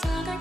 探